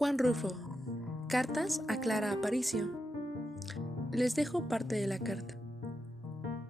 Juan Rufo. Cartas a Clara Aparicio. Les dejo parte de la carta.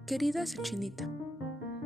Querida Sechinita,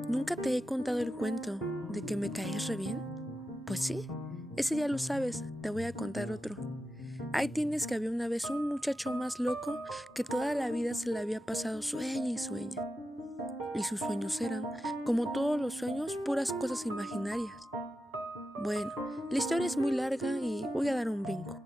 ¿nunca te he contado el cuento de que me caes re bien? Pues sí, ese ya lo sabes, te voy a contar otro. Ahí tienes que había una vez un muchacho más loco que toda la vida se le había pasado sueña y sueña. Y sus sueños eran, como todos los sueños, puras cosas imaginarias. Bueno, la historia es muy larga y voy a dar un brinco.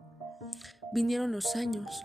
Vinieron los años,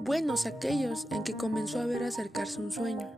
buenos aquellos en que comenzó a ver acercarse un sueño,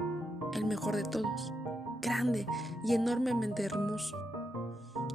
el mejor de todos, grande y enormemente hermoso.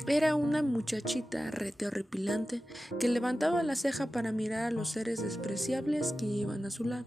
Era una muchachita rete horripilante que levantaba la ceja para mirar a los seres despreciables que iban a su lado.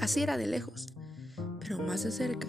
Así era de lejos, pero más de cerca,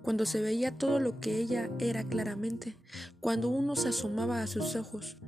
cuando se veía todo lo que ella era claramente, cuando uno se asomaba a sus ojos,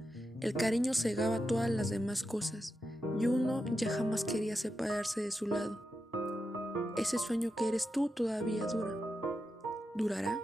el cariño cegaba todas las demás cosas y uno ya jamás quería separarse de su lado. Ese sueño que eres tú todavía dura. ¿Durará?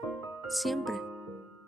Siempre,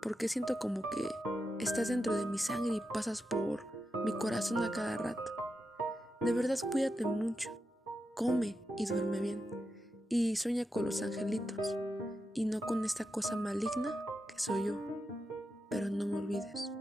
porque siento como que estás dentro de mi sangre y pasas por mi corazón a cada rato. De verdad cuídate mucho, come y duerme bien y sueña con los angelitos y no con esta cosa maligna que soy yo. Pero no me olvides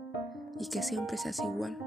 y que siempre seas igual,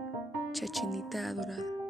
chachinita adorada.